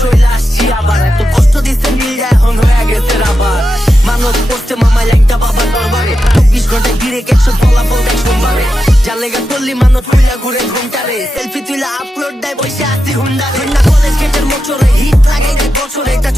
চলে আসছি আবার। এত কষ্ট দিছে নীলরা এখন হয়ে গেছে আবার মানুষ পড়ছে মামা লাইনটা বাবা দরবারে। চব্বিশ ঘন্টায় ঘিরে গেছো ফলাফল দেখ সোমবারে যার লেগে পড়লি মানুষ তুইলা ঘুরে ঘুমটারে। সেলফি তুইলা আপলোড দেয়, বসে আসি হুন্ডা না কলেজ গেটের মোচরে হিট লাগাই দেয় বছরে। এটা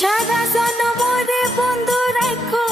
সারা জনমরে বন্ধু রাখো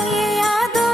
আদো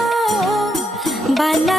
বানা